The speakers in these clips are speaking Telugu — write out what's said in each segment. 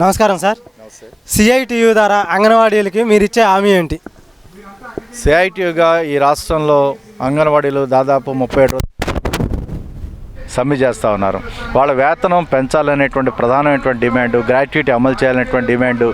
నమస్కారం సార్. సిఐటియు ద్వారా అంగన్వాడీలకి మీరు ఇచ్చే హామీ ఏంటి? సిఐటియుగా ఈ రాష్ట్రంలో అంగన్వాడీలు దాదాపు ముప్పై ఏడు సమ్మె చేస్తూ ఉన్నారు. వాళ్ళ వేతనం పెంచాలనేటువంటి ప్రధానమైనటువంటి డిమాండ్ గ్రాట్యుటీ అమలు చేయాలనేటువంటి డిమాండ్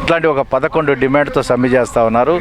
ఇట్లాంటి ఒక పదకొండు డిమాండ్తో సమ్మె చేస్తూ ఉన్నారు.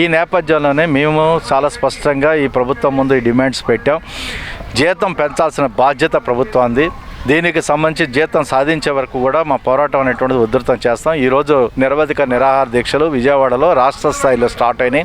ఈ నేపథ్యంలోనే మేము చాలా స్పష్టంగా ఈ ప్రభుత్వం ముందు ఈ డిమాండ్స్ పెట్టాం. జీతం పెంచాల్సిన బాధ్యత ప్రభుత్వాన్ని దీనికి సంబంధించి జీతం సాధించే వరకు కూడా మా పోరాటం అనేటువంటిది ఉధృతం చేస్తాం. ఈరోజు నిరవధిక నిరాహార దీక్షలు విజయవాడలో రాష్ట్ర స్థాయిలో స్టార్ట్ అయినాయి.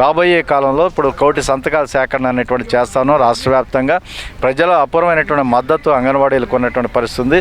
రాబోయే కాలంలో ఇప్పుడు కోటి సంతకాల సేకరణ అనేటువంటి చేస్తాను రాష్ట్ర వ్యాప్తంగా. ప్రజల అపూర్వమైనటువంటి మద్దతు అంగన్వాడీలకు ఉన్నటువంటి పరిస్థితి ఉంది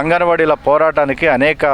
అంగన్వాడీల పోరాటానికి అనేక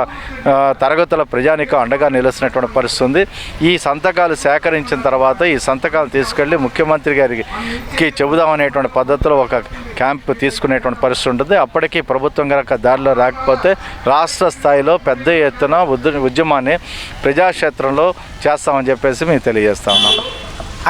తరగతుల ప్రజానికి అండగా నిలుస్తున్నటువంటి పరిస్థితి ఉంది ఈ సంతకాలు సేకరించిన తర్వాత ఈ సంతకాలు తీసుకెళ్ళి ముఖ్యమంత్రి గారికి చెబుదామనేటువంటి పద్ధతిలో ఒక క్యాంప్ తీసుకునేటువంటి పరిస్థితి ఉంటుంది. అప్పటికి ప్రభుత్వం కనుక దారిలో రాకపోతే రాష్ట్ర స్థాయిలో పెద్ద ఎత్తున ఉద్య ఉద్యమాన్ని ప్రజాక్షేత్రంలో చేస్తామని చెప్పేసి మేము తెలియజేస్తా ఉన్నాం.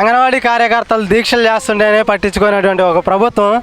అంగన్వాడీ కార్యకర్తలు దీక్షలు చేస్తుంటేనే పట్టించుకునేటువంటి ఒక ప్రభుత్వం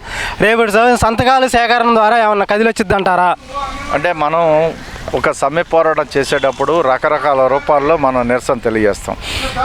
రేపు సంతకాలు సేకరణ ద్వారా ఏమన్నా కదిలొచ్చిద్ది అంటారా అంటే మనం ఒక సమ్మె పోరాటం చేసేటప్పుడు రకరకాల రూపాల్లో మనం నిరసన తెలియజేస్తాం.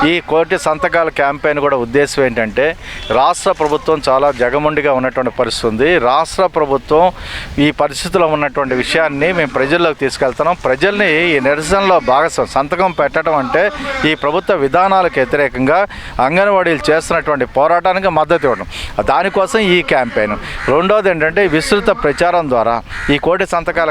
ఈ కోటి సంతకాల క్యాంపెయిన్ కూడా ఉద్దేశం ఏంటంటే రాష్ట్ర ప్రభుత్వం చాలా జగముండిగా ఉన్నటువంటి పరిస్థితి ఉంది. రాష్ట్ర ప్రభుత్వం ఈ పరిస్థితిలో ఉన్నటువంటి విషయాన్ని మేము ప్రజల్లోకి తీసుకెళ్తున్నాం. ప్రజల్ని ఈ నిరసనలో భాగస్వామి సంతకం పెట్టడం అంటే ఈ ప్రభుత్వ విధానాలకు వ్యతిరేకంగా అంగన్వాడీలు చేస్తున్నటువంటి పోరాటానికి మద్దతు ఇవ్వడం. దానికోసం ఈ క్యాంపెయిన్. రెండోది ఏంటంటే విస్తృత ప్రచారం ద్వారా ఈ కోటి సంతకాల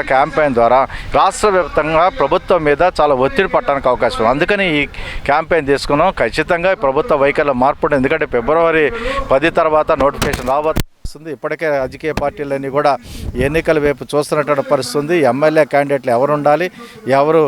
క్యాంపెయిన్ ద్వారా రాష్ట్ర వ్యాప్తంగా ప్రభుత్వం మీద చాలా ఒత్తిడి పట్టడానికి అవకాశం ఉంది. అందుకని ఈ క్యాంపెయిన్ తీసుకున్నాం. ఖచ్చితంగా ప్రభుత్వ వైఖరిలో మార్పు ఎందుకంటే ఫిబ్రవరి పది తర్వాత నోటిఫికేషన్ రాబోతుంది వస్తుంది ఇప్పటికే రాజకీయ పార్టీలన్నీ కూడా ఎన్నికల వైపు చూస్తున్నటువంటి పరిస్థితి ఉంది ఎమ్మెల్యే క్యాండిడేట్లు ఎవరు ఉండాలి ఎవరు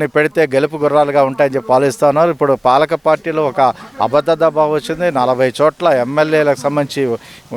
ని పెడితే గెలుపు గుర్రాలుగా ఉంటాయని చెప్పి ఆలోచిస్తూ ఉన్నారు. ఇప్పుడు పాలక పార్టీలో ఒక అబద్ధత భావం వచ్చింది. నలభై చోట్ల ఎమ్మెల్యేలకు సంబంధించి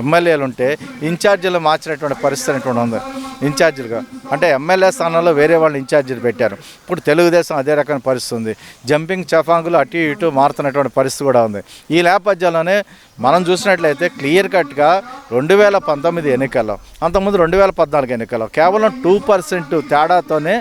ఎమ్మెల్యేలు ఉంటే ఇన్ఛార్జీలు మార్చినటువంటి పరిస్థితి అనేటువంటి ఉంది. ఇన్ఛార్జీలుగా. అంటే ఎమ్మెల్యే స్థానంలో వేరే వాళ్ళు ఇన్ఛార్జీలు పెట్టారు. ఇప్పుడు తెలుగుదేశం అదే రకమైన పరిస్థితి ఉంది. జంపింగ్ చఫాంగులు అటు ఇటు మారుతున్నటువంటి పరిస్థితి కూడా ఉంది. ఈ నేపథ్యంలోనే మనం చూసినట్లయితే క్లియర్ కట్గా రెండు వేల పంతొమ్మిది ఎన్నికల్లో అంతకుముందు రెండు వేల పద్నాలుగు ఎన్నికల్లో కేవలం టూ పర్సెంట్ తేడాతోనే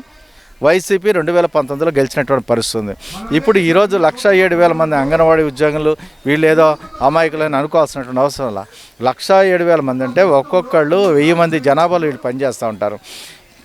వైసీపీ రెండు వేల పంతొమ్మిదిలో గెలిచినటువంటి పరిస్థితి ఉంది. ఇప్పుడు ఈరోజు లక్ష ఏడు వేల మంది అంగన్వాడీ ఉద్యోగులు వీళ్ళు ఏదో అమాయకులని అనుకోవాల్సినటువంటి అవసరం లా లక్ష ఏడు వేల మంది అంటే ఒక్కొక్కళ్ళు వెయ్యి మంది జనాభాలో వీళ్ళు పనిచేస్తూ ఉంటారు.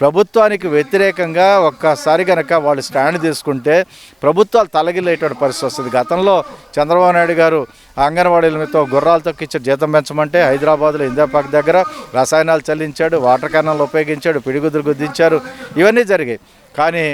ప్రభుత్వానికి వ్యతిరేకంగా ఒక్కసారి కనుక వాళ్ళు స్టాండ్ తీసుకుంటే ప్రభుత్వాలు తలగిల్లేటువంటి పరిస్థితి వస్తుంది. గతంలో చంద్రబాబు నాయుడు గారు అంగన్వాడీలతో గుర్రాలతో ఇచ్చిన జీతం పెంచమంటే హైదరాబాద్లో ఇందాపాక్ దగ్గర రసాయనాలు చల్లించాడు వాటర్ క్యానల్ ఉపయోగించాడు పిడిగుద్దులు గుద్దించారు. ఇవన్నీ జరిగాయి. కానీ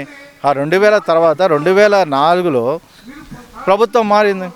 ఆ రెండు వేల తర్వాత రెండు వేల నాలుగులో ప్రభుత్వం మారింది.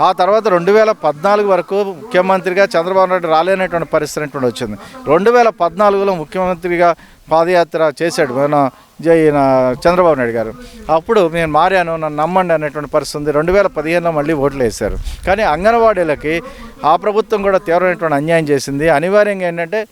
ఆ తర్వాత రెండు వేల పద్నాలుగు వరకు ముఖ్యమంత్రిగా చంద్రబాబు నాయుడు రాలేనటువంటి పరిస్థితి అనేటువంటి వచ్చింది. రెండు వేల పద్నాలుగులో ముఖ్యమంత్రిగా పాదయాత్ర చేశాడు మన జై నా చంద్రబాబు నాయుడు గారు. అప్పుడు నేను మారాను నన్ను నమ్మండి అనేటువంటి పరిస్థితి ఉంది. రెండు వేల పదిహేనులో మళ్ళీ ఓట్లు వేశారు. కానీ అంగన్వాడీలకి ఆ ప్రభుత్వం కూడా తీవ్రమైనటువంటి అన్యాయం చేసింది. అనివార్యంగా ఏంటంటే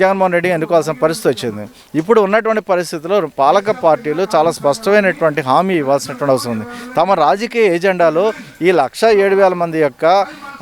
జగన్మోహన్ రెడ్డి ఎన్నుకోవాల్సిన పరిస్థితి వచ్చింది? ఇప్పుడు ఉన్నటువంటి పరిస్థితిలో పాలక పార్టీలు చాలా స్పష్టమైనటువంటి హామీ ఇవ్వాల్సినటువంటి అవసరం ఉంది. తమ రాజకీయ ఎజెండాలో ఈ లక్ష ఏడు వేల మంది యొక్క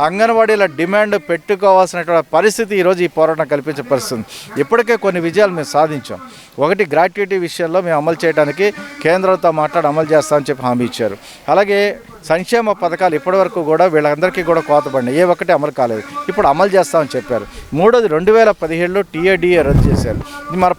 అంగన్వాడీల డిమాండ్ పెట్టుకోవాల్సినటువంటి పరిస్థితి ఈరోజు ఈ పోరాటం కల్పించే పరిస్థితి ఇప్పటికే కొన్ని విజయాలు మేము సాధించాం. ఒకటి గ్రాట్యుటీ విషయంలో మేము అమలు చేయడానికి కేంద్రంతో మాట్లాడి అమలు చేస్తామని చెప్పి హామీ ఇచ్చారు. అలాగే సంక్షేమ పథకాలు ఇప్పటివరకు కూడా వీళ్ళందరికీ కూడా కోతపడినాయి ఏ ఒక్కటి అమలు కాలేదు. ఇప్పుడు అమలు చేస్తామని చెప్పారు. మూడోది రెండు వేల పదిహేడులో టీఏడిఏ రద్దు చేశారు. ఇది మన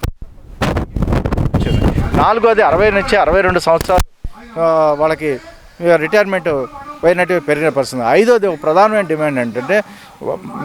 నాలుగోది అరవై నుంచి అరవై రెండు సంవత్సరాలు వాళ్ళకి రిటైర్మెంట్ పోయినట్టు పెరిగిన పరిస్థితి. ఐదోది ఒక ప్రధానమైన డిమాండ్ ఏంటంటే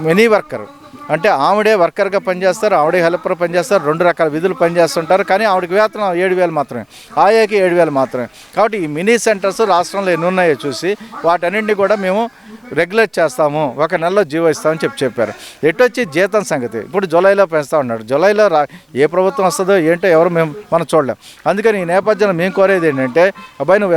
మినీ వర్కర్. అంటే ఆవిడే వర్కర్గా పనిచేస్తారు ఆవిడే హెల్పర్ పనిచేస్తారు రెండు రకాల విధులు పనిచేస్తుంటారు. కానీ ఆవిడకి వేతనం ఏడు వేలు మాత్రమే. ఆయాకి ఏడు వేలు మాత్రమే. కాబట్టి ఈ మినీ సెంటర్స్ రాష్ట్రంలో ఎన్ని ఉన్నాయో చూసి వాటన్నింటినీ కూడా మేము రెగ్యులేట్ చేస్తాము. ఒక నెలలో జీవో ఇస్తామని చెప్పి చెప్పారు. ఎటొచ్చి జీతం సంగతి? ఇప్పుడు జూలైలో పెంచుతా ఉన్నాడు. జూలైలో రా ఏ ప్రభుత్వం వస్తుందో ఏంటో ఎవరు మేము మనం చూడలేం. అందుకని ఈ నేపథ్యంలో మేము కోరేది ఏంటంటే అబ్బాయి నువ్వు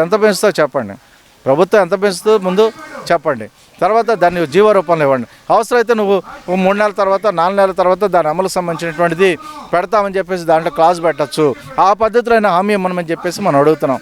ఎంత పెంచుతావు చెప్పండి. ప్రభుత్వం ఎంత పెంచుతుందో ముందు చెప్పండి. తర్వాత దాన్ని జీవరూపంలో ఇవ్వండి. అవసరమైతే నువ్వు మూడు నెలల తర్వాత నాలుగు నెలల తర్వాత దాని అమలు సంబంధించినటువంటిది పెడతామని చెప్పేసి దాంట్లో క్లాజ్ పెట్టచ్చు. ఆ పద్ధతిలో అయినా హామీ ఇవ్వమని చెప్పేసి మనం అడుగుతున్నాం.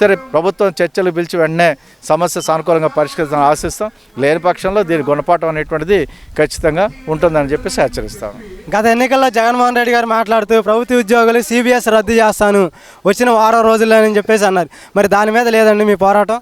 సరే ప్రభుత్వం చర్చలు పిలిచి వెంటనే సమస్య సానుకూలంగా పరిష్కరిస్తామని ఆశిస్తాం. లేని పక్షంలో దీని గుణపాఠం అనేటువంటిది ఖచ్చితంగా ఉంటుందని చెప్పేసి హెచ్చరిస్తాం. గత ఎన్నికల్లో జగన్మోహన్ రెడ్డి గారు మాట్లాడుతూ ప్రభుత్వ ఉద్యోగులు సిబిఎస్ రద్దు చేస్తాను. వచ్చిన వారం రోజుల్లోనని చెప్పేసి అన్నారు. మరి దాని మీద లేదండి మీ పోరాటం?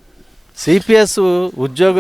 సిపిఎస్ ఉద్యోగ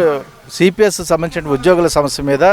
సిపిఎస్ సంబంధించిన ఉద్యోగుల సమస్య మీద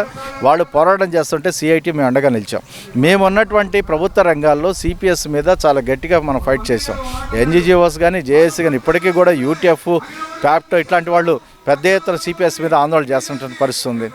వాళ్ళు పోరాటం చేస్తుంటే సిఐటి మేము అండగా నిలిచాం. మేము ఉన్నటువంటి ప్రభుత్వ రంగాల్లో సిపిఎస్ మీద చాలా గట్టిగా మనం ఫైట్ చేసాం ఎన్జిజిఓస్ కానీ జేఏసీ కానీ ఇప్పటికీ కూడా యూటీఎఫ్ ప్యాప్టో ఇట్లాంటి వాళ్ళు పెద్ద ఎత్తున సిపిఎస్ మీద ఆందోళన చేస్తున్నటువంటి పరిస్థితి ఉంది.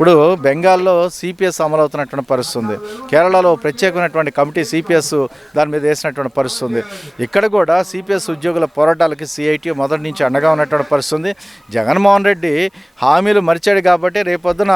ఇప్పుడు బెంగాల్లో సిపిఎస్ అమలవుతున్నటువంటి పరిస్థితి ఉంది కేరళలో ప్రత్యేకమైనటువంటి కమిటీ సిపిఎస్ దాని మీద వేసినటువంటి పరిస్థితి ఉంది ఇక్కడ కూడా సిపిఎస్ ఉద్యోగుల పోరాటాలకి సిఐటి మొదటి నుంచి అండగా ఉన్నటువంటి పరిస్థితి ఉంది జగన్మోహన్ రెడ్డి హామీలు మరిచాడు కాబట్టి రేపొద్దున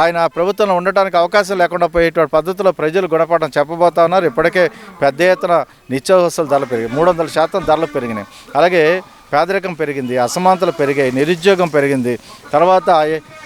ఆయన ప్రభుత్వంలో ఉండటానికి అవకాశం లేకుండా పోయేటువంటి పద్ధతిలో ప్రజలు గుణపాఠం చెప్పబోతా ఉన్నారు. ఇప్పటికే పెద్ద ఎత్తున నిత్యావసరాల ధరలు పెరిగాయి. మూడు వందల శాతం ధరలు పెరిగినాయి. అలాగే పేదరికం పెరిగింది అసమానతలు పెరిగాయి నిరుద్యోగం పెరిగింది. తర్వాత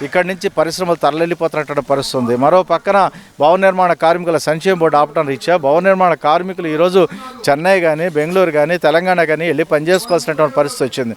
ఇక్కడి నుంచి పరిశ్రమలు తరలిపోతున్నటువంటి పరిస్థితి ఉంది. మరో పక్కన భవన నిర్మాణ కార్మికుల సంక్షేమ బోర్డు ఆపటం రీత్యా భవన నిర్మాణ కార్మికులు ఈరోజు చెన్నై కానీ బెంగళూరు కానీ తెలంగాణ కానీ వెళ్ళి పనిచేసుకోవాల్సినటువంటి పరిస్థితి వచ్చింది.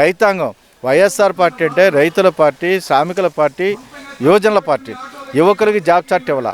రైతాంగం వైఎస్ఆర్ పార్టీ అంటే రైతుల పార్టీ శ్రామికుల పార్టీ యువజనుల పార్టీ. యువకులకి జాబ్ చార్ట్ ఇవ్వాల?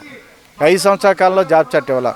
ఐదు సంవత్సరాల కాలంలో జాబ్ చార్ట్ ఇవ్వాల?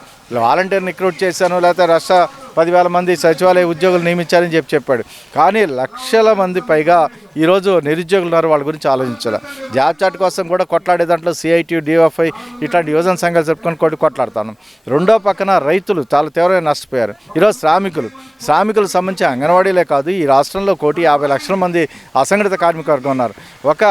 వాలంటీర్ని రిక్రూట్ చేశాను లేకపోతే రష్ట పదివేల మంది సచివాలయ ఉద్యోగులు నియమించారని చెప్పి చెప్పాడు. కానీ లక్షల మంది పైగా ఈరోజు నిరుద్యోగులు ఉన్నారు వాళ్ళ గురించి ఆలోచించాలి. జాబ్ చాట్ కోసం కూడా కొట్లాడే దాంట్లో సిఐటి డిఎఫ్ఐ ఇట్లాంటి యువజన సంఘాలు చెప్పుకొని కొట్టి కొట్లాడతాను. రెండో పక్కన రైతులు చాలా తీవ్రంగా నష్టపోయారు. ఈరోజు శ్రామికులు. శ్రామికులకు సంబంధించి అంగన్వాడీలే కాదు ఈ రాష్ట్రంలో కోటి యాభై లక్షల మంది అసంఘటిత కార్మిక వర్గం ఉన్నారు. ఒక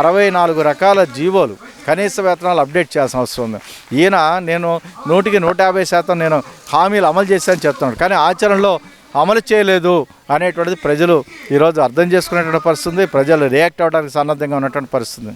అరవై నాలుగు రకాల జీవోలు కనీస వేతనాలు అప్డేట్ చేయాల్సిన అవసరం ఉంది. ఈయన నేను నూటికి నూట యాభై శాతం నేను హామీలు అమలు చేశానని చెప్తున్నాడు. కానీ ఆచరణలో అమలు చేయలేదు అనేటువంటిది ప్రజలు ఈరోజు అర్థం చేసుకునేటువంటి పరిస్థితి ప్రజలు రియాక్ట్ అవ్వడానికి సన్నద్ధంగా ఉన్నటువంటి పరిస్థితి.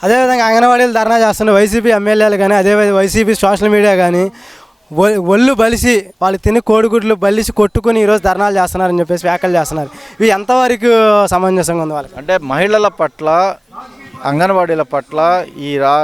అదేవిధంగా అంగన్వాడీలు ధర్నా చేస్తున్న వైసీపీ ఎమ్మెల్యేలు కానీ అదే వైసీపీ సోషల్ మీడియా కానీ ఒళ్ళు బలిసి వాళ్ళు తిని కోడిగుడ్లు బలిసి కొట్టుకుని ఈరోజు ధర్నాలు చేస్తున్నారని చెప్పేసి వ్యాఖ్యలు చేస్తున్నారు. ఇవి ఎంతవరకు సమంజసంగా ఉంది వాళ్ళకి? అంటే మహిళల పట్ల అంగన్వాడీల పట్ల ఈ రా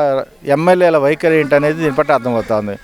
ఎమ్మెల్యేల వైఖరి ఏంటనేది దీన్ని బట్టి అర్థమవుతుంది.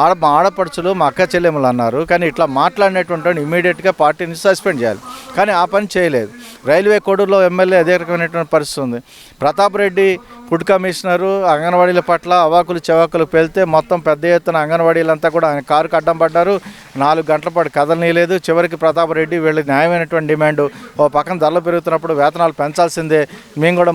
ఆడ మా ఆడపడుచులు మా అక్క చెల్లెములు అన్నారు. కానీ ఇట్లా మాట్లాడినటువంటి ఇమీడియట్గా పార్టీని సస్పెండ్ చేయాలి. కానీ ఆ పని చేయలేదు. రైల్వే కోడూరులో ఎమ్మెల్యే అదే రకమైనటువంటి పరిస్థితి ఉంది. ప్రతాప్ రెడ్డి ఫుడ్ కమిషనరు అంగన్వాడీల పట్ల అవాకులు చెవాకులు పెళ్తే మొత్తం పెద్ద ఎత్తున అంగన్వాడీలంతా కూడా ఆయన కారుకు అడ్డం పడ్డారు. నాలుగు గంటల పాటు కదలనీయలేదు చివరికి ప్రతాప్ రెడ్డి వీళ్ళ న్యాయమైనటువంటి డిమాండ్ ఓ పక్కన ధరలు పెరుగుతున్నప్పుడు వేతనాలు పెంచాల్సిందే. మేము కూడా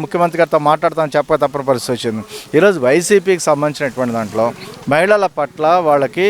ముఖ్యమంత్రి గారితో మాట్లాడతాం చెప్పక తప్పని పరిస్థితి వచ్చింది. ఈరోజు వైసీపీకి సంబంధించినటువంటి దాంట్లో మహిళల పట్ల వాళ్ళకి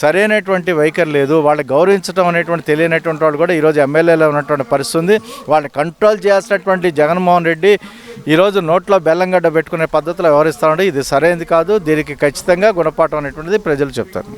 సరైనటువంటి వైఖరి లేదు వాళ్ళని గౌరవించడం అనేటువంటి తెలియనటువంటి వాళ్ళు కూడా ఈరోజు ఎమ్మెల్యేలో ఉన్నటువంటి పరిస్థితి ఉంది. వాళ్ళని కంట్రోల్ చేయాల్సినటువంటి జగన్మోహన్ రెడ్డి ఈరోజు నోట్లో బెల్లంగడ్డ పెట్టుకునే పద్ధతిలో వ్యవహరిస్తామంటే ఇది సరైనది కాదు దీనికి ఖచ్చితంగా గుణపాఠం అనేటువంటిది ప్రజలు చెప్తారు.